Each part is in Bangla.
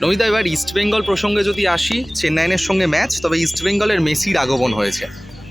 নমিতা এবার ইস্টবেঙ্গল প্রসঙ্গে যদি আসি চেন্নাইয়ের সঙ্গে ম্যাচ তবে ইস্টবেঙ্গলের মেসির আগমন হয়েছে।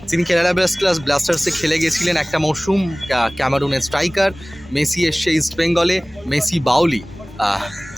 তিনি কেরালা ব্লাস্ট ক্লাস ব্লাস্টার্সে খেলে গেছিলেন একটা মরশুম ক্যা- ক্যামারুনের স্ট্রাইকার মেসি এসছে ইস্টবেঙ্গলে মেসি বাউলি।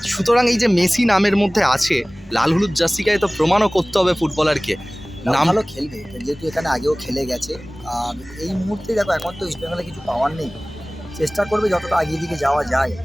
সুতরাং এই যে মেসি নামের মধ্যে আছে লাল হলুদ জার্সিকায় তো প্রমাণও করতে হবে ফুটবলারকে। নাম নাম ভালো খেলবে যেহেতু এখানে আগেও খেলে গেছে। আর এই মুহূর্তে দেখো এখন তো ইস্টবেঙ্গলে কিছু পাওয়ার নেই। চেষ্টা করবে যতটা আগের দিকে যাওয়া যায়।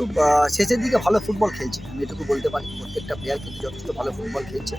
কিন্তু শেষের দিকে ভালো ফুটবল খেলছে। আমি এটুকু বলতে পারি প্রত্যেকটা প্লেয়ার কিন্তু যথেষ্ট ভালো ফুটবল খেলছে।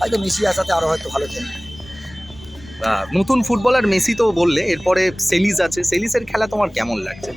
হয়তো মেসি আসাতে আরও হয়তো ভালো খেলবে। নতুন ফুটবলার মেসি তো বললে এরপরে সেলিস আছে। সেলিসের খেলা তোমার কেমন লাগছে?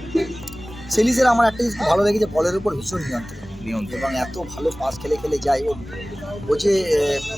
সেলিসের আমার একটা জিনিস ভালো লেগেছে বলের উপর ভীষণ নিয়ন্ত্রণ। নিয়ন্ত্রণ। এবং এত ভালো পাস খেলে খেলে যায় ও ও যে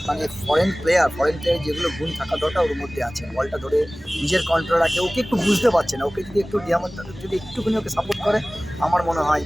মানে ফরেন প্লেয়ার ফরেন প্লেয়ার যেগুলো গুণ থাকা দরকার ওর মধ্যে আছে। বলটা ধরে নিজের কন্ট্রোল রাখে। ওকে একটু বুঝতে পারছে না। ওকে যদি একটু যেমন যদি একটুখানি ওকে সাপোর্ট করে আমার মনে হয়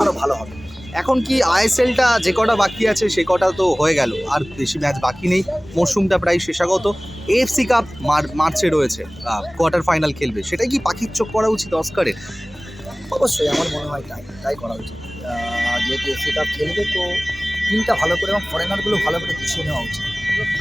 আরও ভালো হবে। এখন কি আইএসএলটা যে কটা বাকি আছে সে কটা তো হয়ে গেল। আর বেশি ম্যাচ বাকি নেই। মরশুমটা প্রায় শেষাগত এএফসি কাপ মার্চে রয়েছে। কোয়ার্টার ফাইনাল খেলবে। সেটাই কি পাখির চোখ করা উচিত অস্কারের? অবশ্যই আমার মনে হয় তাই তাই করা উচিত। যেহেতু এসি কাপ খেলবে তো টিমটা ভালো করে এবং ফরেনারগুলো ভালো করে গুছিয়ে নেওয়া উচিত।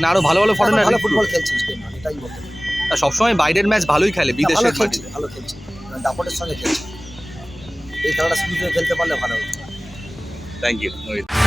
না আরও ভালো ভালো ফরেনার ভালো ফুটবল খেলছে এটাই বলতে। সবসময় বাইরের ম্যাচ ভালোই খেলে না, ভালো খেলছে। ভালো খেলছে। দাপটের সঙ্গে খেলছে। এই খেলাটা শুরু খেলতে পারলে ভালো হবে থ্যাংক ইউ